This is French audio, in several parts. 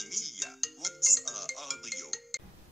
راديو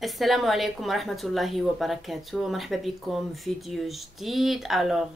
السلام عليكم ورحمة الله وبركاته. مرحبا بكم. في فيديو جديد. الوغ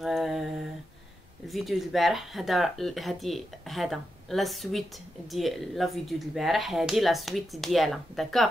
الفيديو د البارح. هذا هادي هذا لا سويت ديال لا فيديو البارح. هادي لا سويت ديالها. داكوغ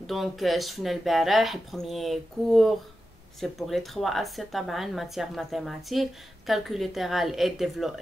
دونك شفنا البارح البروميير كور سي بور لي 3 اس طبعا ماتيير ماتيماتيك calcul littéral et,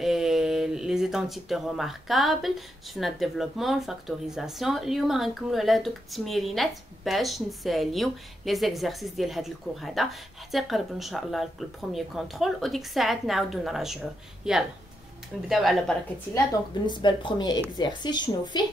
et les identités remarquables شفنا الديفلوبمون الفاكتوريزاسيون اليوم غنكملوا على دوك التمرينات باش نساليو لي زيكزارسيس ديال هذا الكور هذا حتى يقرب ان شاء الله البروميير كونترول وديك الساعات نعاودو نراجعوه يلا نبداو على بركه الله دونك بالنسبة للبروميير اكزرسيس شنو فيه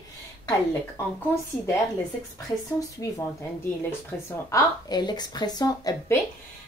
on considère les expressions suivantes عندي l'expression a et l'expression b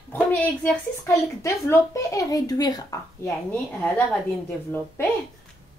بروميير اكزرسيس قال لك ديفلوبي اي ريدوير ا يعني هذا غادي نديفلوبيه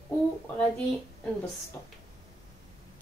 و غادي نبسطو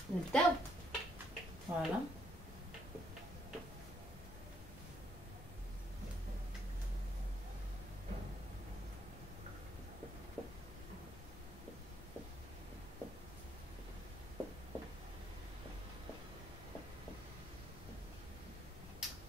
نبداو فوالا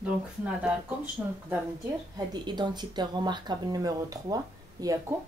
دونك في نظركم شنو نقدر ندير هذه ايدونتيتي روماركابل نيميرو 3 ياكو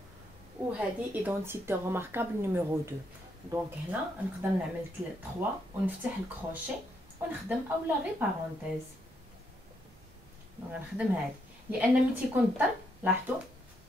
وهذه ايدونتيتي روماركابل نيميرو 2 دونك هنا نقدر نعمل 3 ونفتح الكروشي ونخدم اولا غير بارونتيز دونك غنخدم هذه لأن ملي تيكون الضرب لاحظوا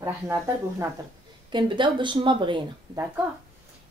راه هنا ضرب وهنا ضرب كنبداو باش ما بغينا داكوغ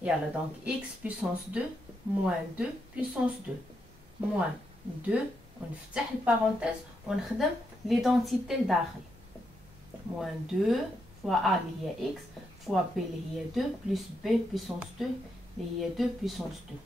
يلا دونك إكس بويسونس 2 موان 2 بويسونس 2 موان 2 ونفتح البارونتيز ونخدم ليدونتيتي لداخل موان 2 فوا ا اللي هي اكس فوا بي اللي هي 2 بلس بي بويسونس 2 اللي هي 2 بويسونس 2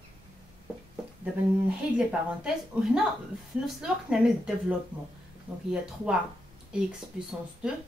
دابا نحيد لي بارونتيز وهنا في نفس الوقت نعمل الديفلوبمون دونك هي 3 اكس بويسونس 2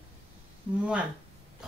موان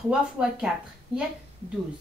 3 فوا 4 هي 12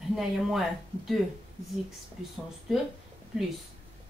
هنايا موان 2 زيكس بويسونس 2 بلس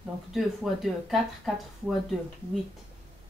Donc 2 fois 2, 4. 4 fois 2, 8.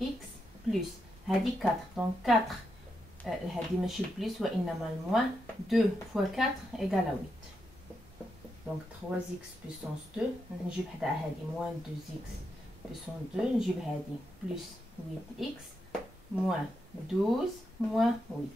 X plus. هذه 4. Donc 4. هذه ماشي البليس وإنما الموان. 2 fois 4 égale à 8. Donc 3x puissance 2. نجيب حدا هذه موان 2x puissance 2. نجيب هذه plus 8x moins 12 moins 8.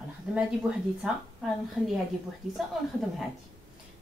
غنخدم هذه بوحديتها غنخلي هذه بوحديتها ونخدم هذه.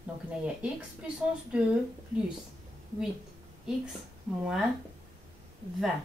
Donc هنايا x puissance 2 plus 8x moins 20.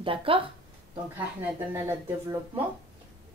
D'accord Donc, on a le développement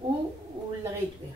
ou, ou le réduire.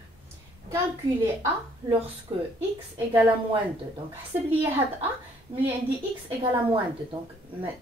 Calculer A lorsque x égale à moins 2. Donc, حسب لي هاد A ملي عندي x égale à moins 2. Donc,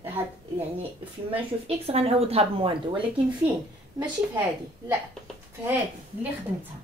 هاد يعني فيما نشوف x غنعوضها بموان 2 ولكن فين؟ ماشي في هادي لا في هادي اللي خدمتها.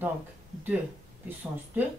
Donc, 2 puissance 2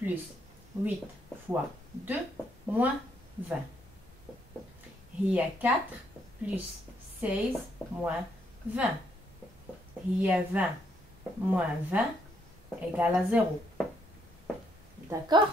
plus 8 fois 2 moins 20. Il y a 4 plus 16 moins 20. Il y a 20 moins 20 égale à 0. D'accord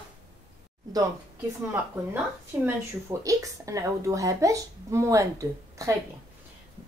Donc, كيف ما قلنا فيما نشوفو x نعوضوها باش بموان 2 très bien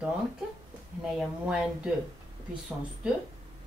donc هنايا moins 2 puissance 2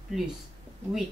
plus 8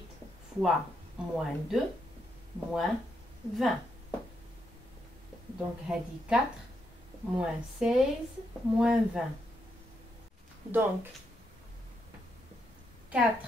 fois moins 2 moins 20 Donc, Hadi 4, moins 16, moins 20. Donc, 4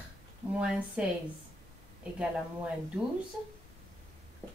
moins 16 égale à moins 12,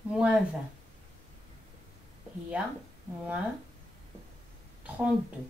moins 20. Il y a moins 32.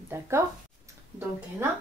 D'accord? Donc, là,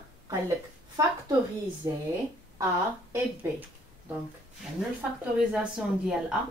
factoriser A et B. Donc, la factorisation d'IL A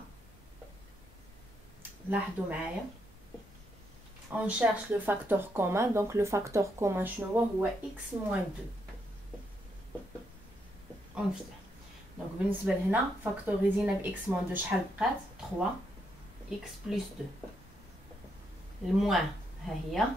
لاحظوا معايا. On cherche le facteur commun. Donc le facteur commun شنو هو هو x moins 2 ونفتح دونك بالنسبة لهنا فاكتوريزينا ب x moins 2 شحال بقات؟ 3 x plus 2 الموان ها هي.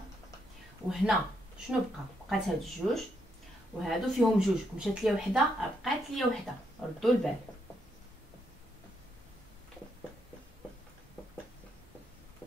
وهنا شنو بقى؟ بقات هاد الجوج. وهادو فيهم جوج. مشات ليا وحدة بقات ليا وحدة. ردوا البال.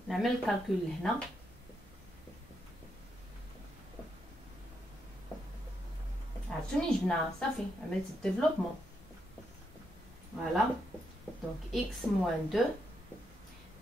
نعمل الكالكول لهنا عرفتوني جبناها صافي عملت الديفلوبمون فوالا Donc x moins 2.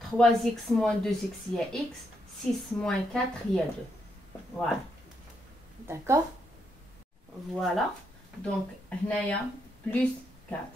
3x moins 2x, il y a x. 6 moins 4, il y a 2. Voilà. D'accord Voilà. Donc, il y a plus 4.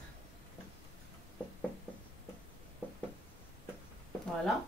Voilà.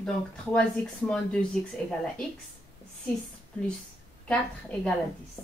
Donc 3x moins 2x égale à x. 6 plus 4 égale à 10.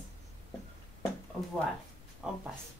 Voilà, on passe.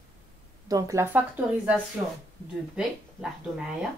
Donc la factorisation de B, لاحظوا معايا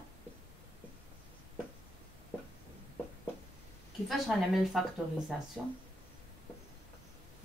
كيفاش غنعمل factorisation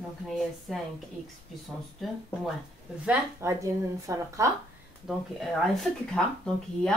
donc هي 5x puissance 2 moins 20 غادي نفرقها دونك غنفككها دونك هي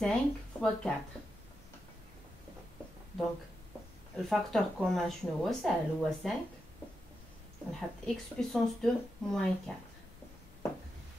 5 fois 4 دونك الفاكتور كومان شنو هو ساهل هو 5 نحط x puissance 2 moins 4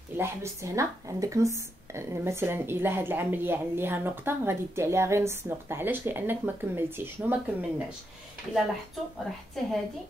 الا حبست هنا عندك نص مثلا الا هاد العمليه عليها نقطه غادي دي عليها غير نص نقطه علاش لانك ما كملتيش شنو ما كملناش الا لاحظتوا راه حتى هادي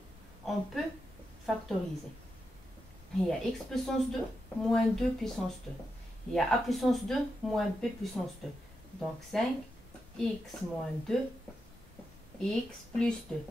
اون بو فاكتوريزي هي x puissance 2 moins 2 puissance 2 هي a puissance 2 moins b puissance 2 donc 5 x moins 2 x plus 2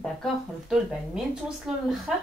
داكوغ ردوا البال من توصلوا للاخر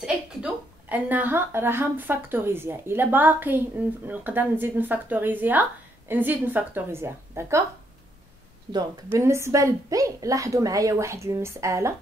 تاكدوا انها راها مفاكتوريزيا الا باقي نقدر نزيد نفاكتوريزيها نزيد نفاكتوريزيها داكوغ دونك بالنسبة لبي لاحظوا معايا واحد المسألة.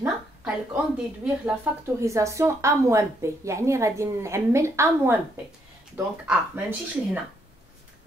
هنا قال لك اون ديدوير لا فاكتوريزاسيون ا موان بي يعني غادي نعمل ا موان بي دونك ا ما نمشيش لهنا.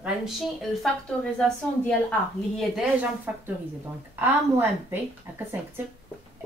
غنمشي الفاكتوريزاسيون ديال ا اللي هي ديجا مفاكتوريزي دونك ا موان بي هكا تنكتب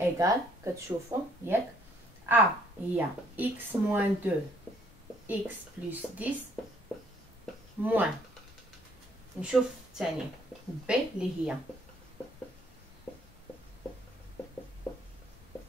ايغال كتشوفوا ياك ا هي x موان 2 x بلس 10 موان نشوف الثانيه بي اللي هي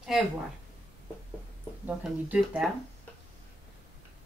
اي فوالا دونك عندي دو تيرم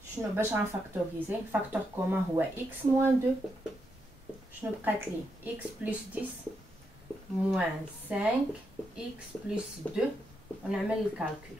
شنو باش غنفاكتوريزي فاكتور كومان هو اكس موان دو شنو بقات لي اكس بلس ديس موان سانك اكس بلس دو ونعمل الكالكول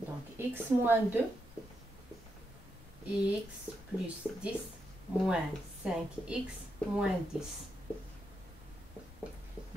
دونك اكس موان دو اكس بلس ديس موان سانك اكس موان ديس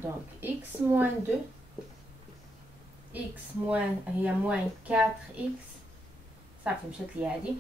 دونك اكس موان دو اكس موان هي موان 4 اكس صافي مشات لي هادي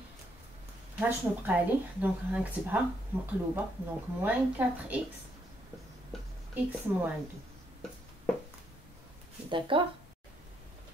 ها شنو بقى لي دونك غنكتبها مقلوبه دونك موان 4 اكس اكس موان 2 داكوغ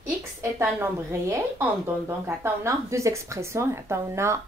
x est un nombre réel on donne donc عطاونا deux expressions عطاونا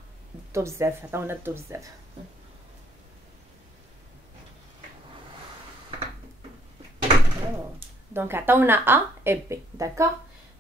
دو بزاف عطاونا دو بزاف دونك عطاونا ا et b داكوغ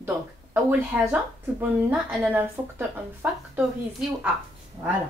دونك أول حاجة طلبوا منا أننا نفكتور نفاكتوريزيو ا فوالا.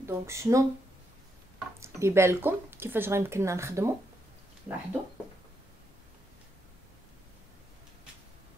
دونك شنو؟ ببالكم كيفاش غيمكننا نخدمو؟ لاحظوا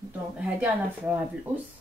دونك هادي غنرفعوها بالأس.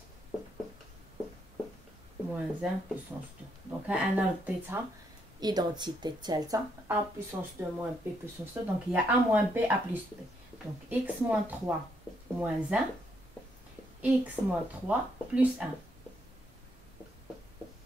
موان 1 بويسونس 2 دونك ها أنا رديتها. identité de ça a puissance 2 moins p puissance 2. Donc, il y a a moins p a plus p. Donc, x moins 3 moins 1, x moins 3 plus 1.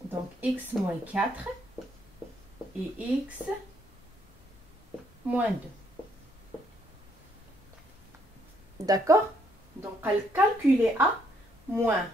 Donc, x moins 4 et x moins 2. D'accord? Donc, calculer a moins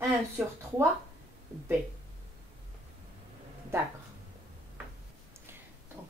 1 sur 3b. D'accord.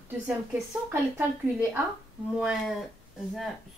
Deuxième question, calculer A moins 1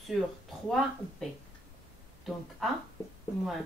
sur 3B. Donc A moins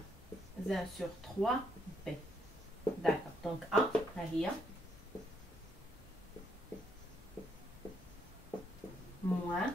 1 sur 3B. D'accord. Donc A, là, moins,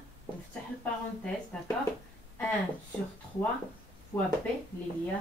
la parenthèse, d'accord? 1 sur 3 fois B, les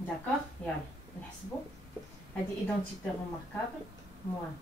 D'accord? Et alors, c'est bon هذه identité remarquable moins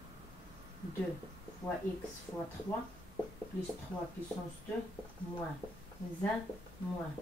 2 fois x fois 3 plus 3 puissance 2 moins 1 moins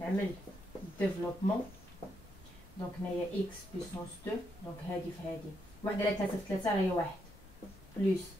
نعمل développement دونك هنايا x puissance 2 دونك هادي في هادي واحد على 3 في 3 هي واحد بلس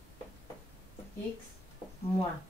x moins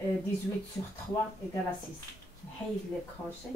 18 sur 3 égale à 6 نحيد لي كروشي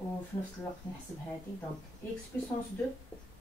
وفي نفس الوقت نحسب هذه دونك x puissance 2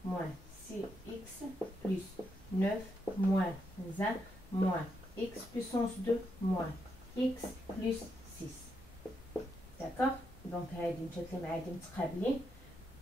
moins 6x plus 9 moins 20 moins x puissance 2 moins x plus 6 d'accord دونك هادي مشات لي مع هادي متقابلين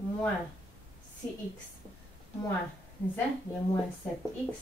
moins 6x moins 20 هي moins 7x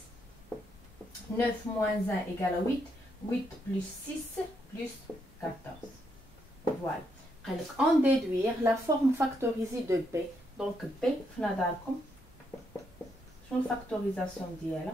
9 moins 1 égale à 8 8 plus 6 plus 14 voilà on déduire la forme factorisée de B donc B فنا داركم شنو الفاكتوريزاسيون ديالها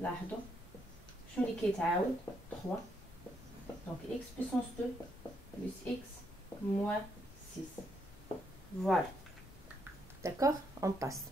لاحظوا شنو اللي كيتعاود 3 donc x puissance 2 plus x moins 6 voilà d'accord on passe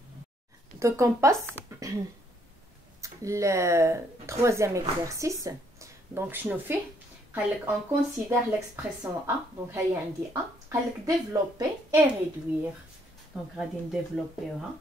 donc on passe le troisième exercice donc je nous fais on considère l'expression A donc il y a un dit A développer et réduire donc on va développer A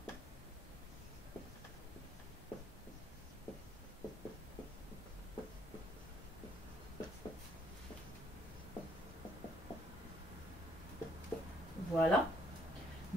voilà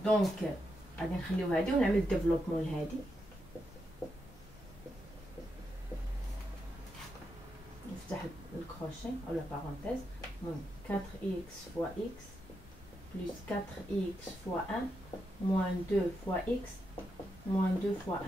donc غادي نخليو هادي ونعمل ديفلوبمون لهادي نفتح الكروشي او لا بارونتيز 4x fois x plus 4x fois 1 moins 2 fois x moins 2 fois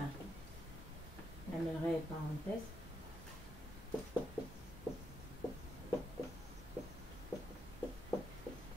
1. J'amènerai parenthèse.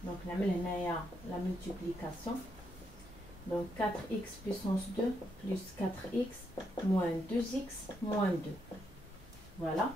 Donc, la multiplication. Donc 4x puissance 2 plus 4x moins 2x moins 2. Voilà.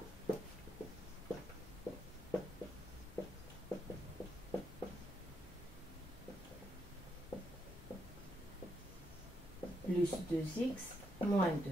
Plus 2x moins 2.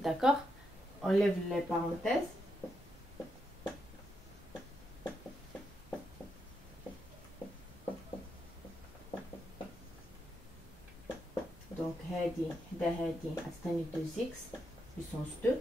D'accord On lève les parenthèses. دونك هادي حدا هادي عطاتني 2 اكس بيسونس 2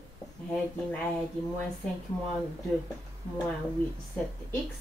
هادي مع هادي موان 5 موان 2 موان 7 اكس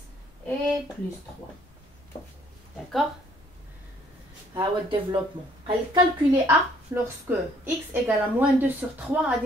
اي بلس 3 داكوغ ها هو الديفلوبمون قال كالكولي ا lorsque x égale à moins 2 sur 3,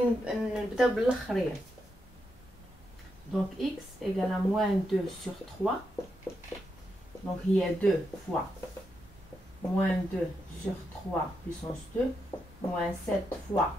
donc x égale à moins 2 sur 3. Donc il y a 2 fois moins 2 sur 3 puissance 2, moins 7 fois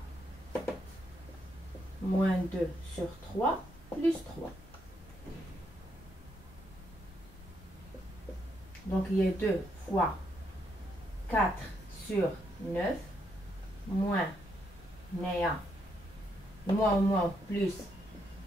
moins 2 sur 3 plus 3. Donc il y a 2 fois 4 sur 9 moins néa moins moins plus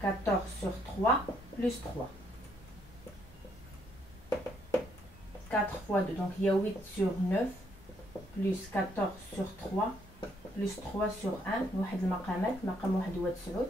14 sur 3 plus 3. 4 fois 2, donc il y a 8 sur 9, plus 14 sur 3, plus 3 sur 1, واحد المقامات مقام واحد هو 9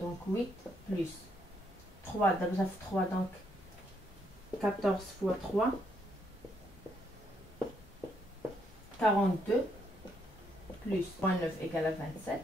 donc 8 plus 3 déjà 3 donc 14 fois 3 42 plus 9 égale à 27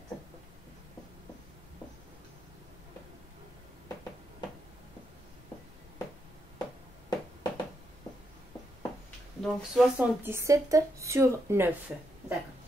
donc 77 sur 9 d'accord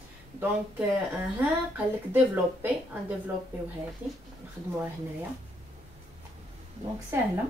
donc ها قال لك ديفلوبي ان ديفلوبيو هذه نخدموها هنايا دونك سهله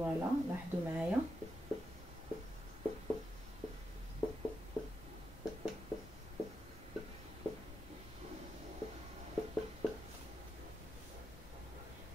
فوالا لاحظوا معايا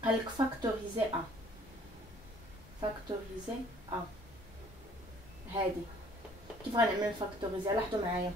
قالك فاكتوريزي ا فاكتوريزي ا هادي. كيف غنعمل فاكتوريزي لاحظوا معايا.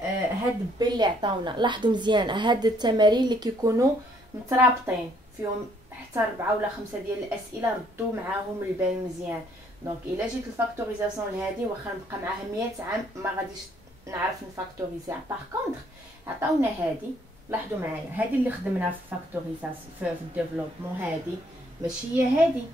آه هاد بي اللي عطاونا. لاحظوا مزيان. هاد التمارين اللي كيكونوا مترابطين فيهم حتى ربعة ولا خمسة ديال الأسئلة ردوا معاهم البال مزيان. دونك إلا جيت الفاكتوريزاسيون لهادي واخا نبقى معاها 100 عام ما غاديش نعرف نفاكتوريزي باغ كونطخ عطاونا هادي لاحظوا معايا هادي اللي خدمنا في فاكتوريزاسيون في الديفلوبمون هادي. ماشي هي هادي.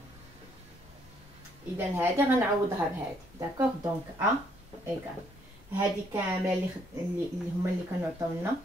اذا هادي غنعوضها بهادي. داكوغ دونك ا ايكال هادي كامل اللي خد... اللي هما اللي كانوا عطاونا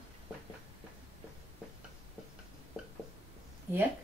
ياك؟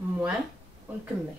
موان ونكمل.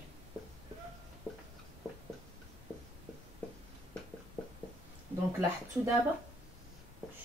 دونك لاحظتوا دابا؟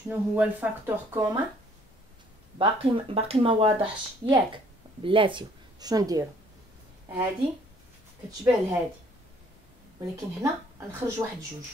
شنو هو الفاكتور كومان باقي باقي ما واضحش. ياك بلاتي شنو نديرو؟ هادي كتشبه لهادي. ولكن هنا غنخرج واحد جوج.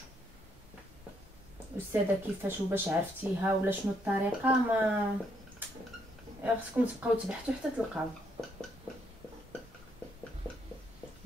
أستاذة كيفاش وباش عرفتيها؟ ولا شنو الطريقة؟ ما خصكم تبقاو تبحثوا حتى تلقاو.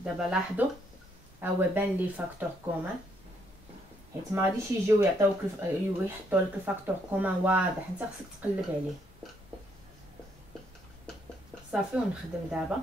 دابا لاحظوا هو بان لي فاكتور كومان حيت ما غاديش يجيو يعطيوك يحطوا لك الفاكتور كومان واضح. انت خصك تقلب عليه. صافي ونخدم دابا.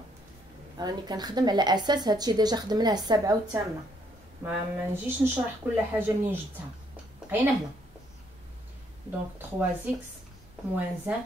راني كنخدم على أساس هادشي ديجا خدمناه السابعة والثامنة. ما, ما نجيش نشرح كل حاجة منين جبتها. بقينا هنا. دونك 3 إكس موان 1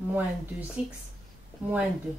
موان 2 إكس موان 2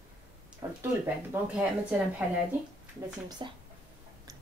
ردوا البال دونك مثلا بحال هادي بلاتي نمسح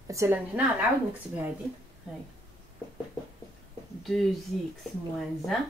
مثلا هنا نعاود نكتب هادي. هاي. 2 x moins 1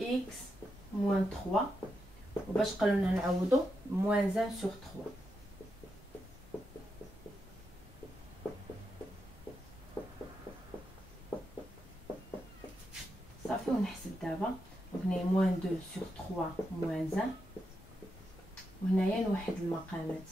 x moins 3 وباش قالوا لنا نعوضو moins 1 sur 3 صافي ونحسب دابا. هنايا موان 2 سور 3 موان 1 وهنايا نوحد المقامات.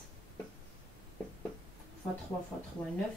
فوا 3 فوا 3 9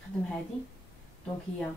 نخدم هادي. دونك هي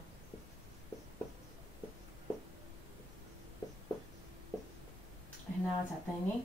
هنا غتعطيني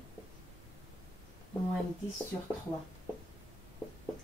موان 10 سور 3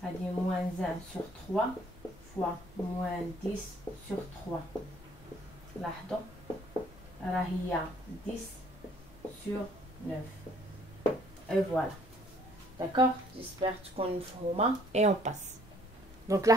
هادي موان 1 سور 3 fois moins 10 sur 3 لاحظوا؟ Rahia 10 sur 9. Et voilà. D'accord? J'espère que tu connais et on passe. Donc là,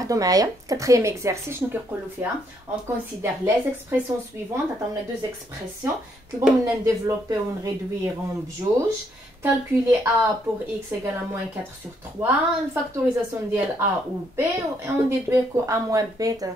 quatrième exercice, nous on considère les expressions suivantes. On a deux expressions. On a développer, on réduit en bjouge. Calculer A pour X égale à moins 4 sur 3. Une factorisation d'L A ou B. Et on déduit que A moins B, euh,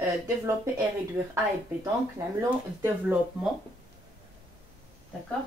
euh, développer et réduire A et B. Donc, nous avons développement. D'accord?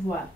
Voilà.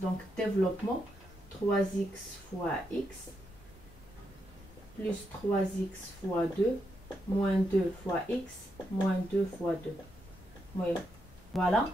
Donc, développement, 3x fois x, plus 3x fois 2, moins 2 fois x, moins 2 fois 2. Oui. Voilà.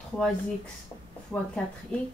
3x fois 4x,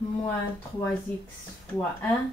moins 3x fois 1,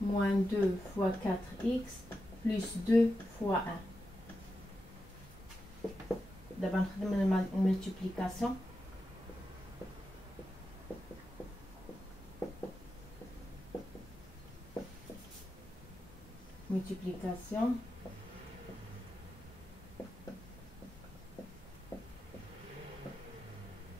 moins 2 fois 4x, plus 2 fois 1 d'abord une multiplication. Multiplication.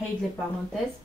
Hide les parenthèses.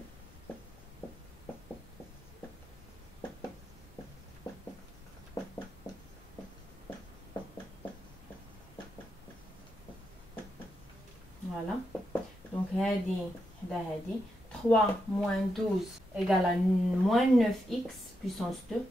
3 moins 12 égale à moins 9x puissance 2.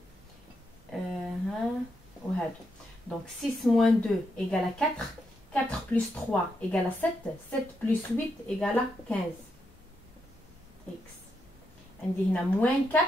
Euh, hein, Donc 6 moins 2 égale à 4. 4 plus 3 égale à 7. 7 plus 8 égale à 15. X. On a moins 4,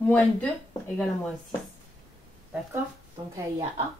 moins 2 égale à moins 6. D'accord? Donc il y a A.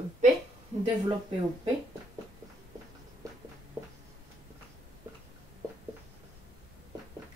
B. Développer au B.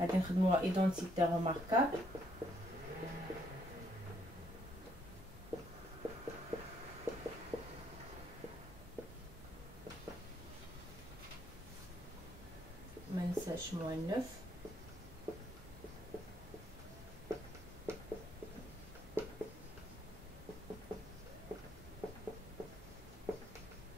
غادي نخدموا identité remarquable ما ننساش موان 9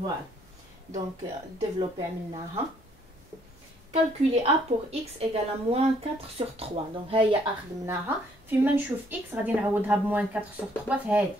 Voilà. Donc, euh, développer عملناها. Calculer A pour x égale à moins 4 sur 3. Donc, هيا أخدمناها. فيما نشوف x غادي نعوضها بموان 4 sur 3 في هذه.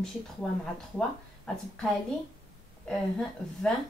تمشي 3 مع 3 غتبقى لي آه 20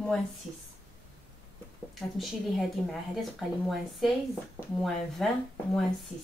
موان 6 غتمشي لي هادي مع هادي تبقى لي موان 16 موان 20 موان 6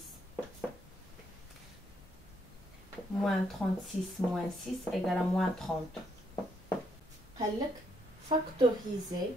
موان 36 موان 6 إيكالا موان 30 قالك فاكتوريزي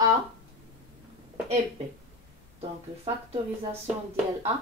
ا اي بي دونك الفاكتوريزاسيون ديال ا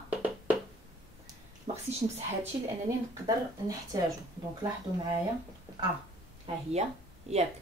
ما خصنيش نمسح هادشي لأنني نقدر نحتاجو دونك لاحظوا معايا. A ها هي. ياك.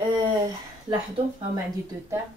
آه لاحظوا هما عندي دو تاع.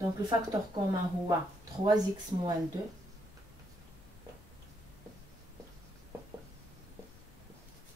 دونك الفاكتور كومان هو 3x 2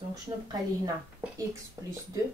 دونك شنو بقى لي هنا؟ x plus 2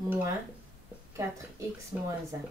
moins 4x moins 1.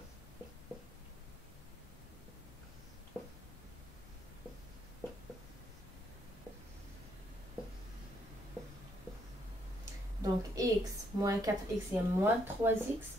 Donc x moins 4x c'est moins 3x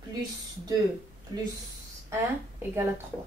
plus 2 plus 1 égale à 3.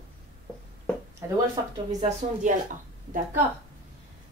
Alors la factorisation d'IL A. D'accord?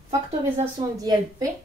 Factorisation d'IL P.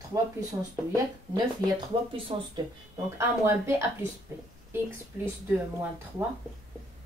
3 puissance 2 9 il y a 3 puissance 2 donc a moins b a plus b x plus 2 moins 3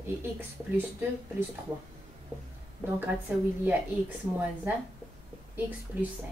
et x plus 2 plus 3 donc, il y a x moins 1, x plus 5.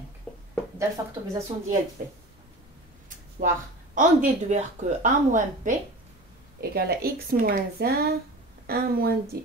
Dans la factorisation d'IL P. On déduit que 1 moins P égale à x moins 1, 1 moins 10.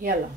Yalla.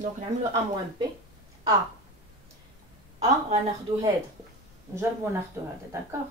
Donc, on a A moins P. A. A, on a نجربو ناخدو هذا داكوغ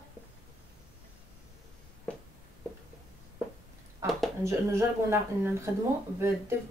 ا نجربو نخدمو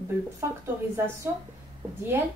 بالفاكتوريزاسيون ديال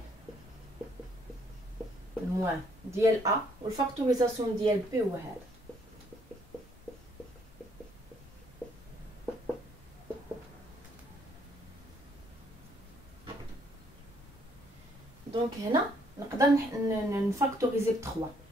الموان ديال ا والفاكتوريزاسيون ديال بي هو هذا دونك هنا نقدر نفاكتوريزي ب 3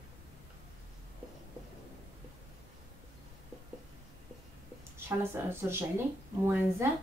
شحال ترجع لي؟ موان زان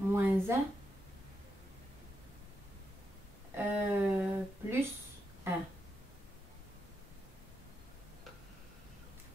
موان زان بلس أن.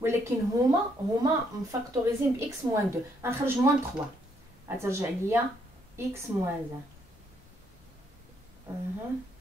ولكن هما هما مفاكتوريزين بإكس موان 2 غنخرج موان 3 غترجع ليا إكس موان زان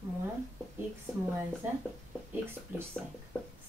moins x moins 1, x plus 5.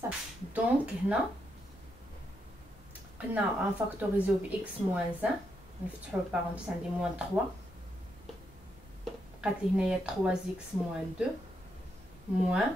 Ça. Donc, هنا قلنا غنفاكتوريزيو ب x moins 1 نفتحو البارونتيس عندي moins 3 بقات لي هنايا 3x moins 2 moins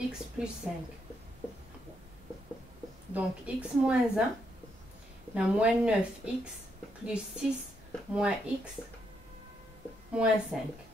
x plus 5 donc x moins 1 on moins 9x plus 6 moins x moins 5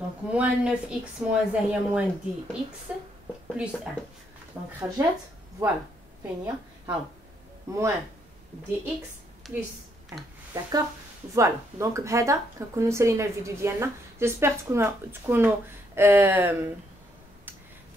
Donc, moins 9x moins 1 هي moins 10x Plus 1. Donc, خرجت voilà. فين هي ها moins dx plus داكوغ فوالا دونك بهذا كنكونوا سالينا الفيديو ديالنا جيسبر تكونوا تكونوا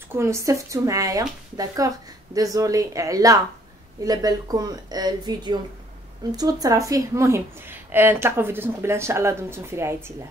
تكونوا استفدتوا معايا داكوغ ديزولي على الا بالكم الفيديو متوتره فيه المهم نتلاقاو فيديو قبل ان شاء الله دمتم في رعايه الله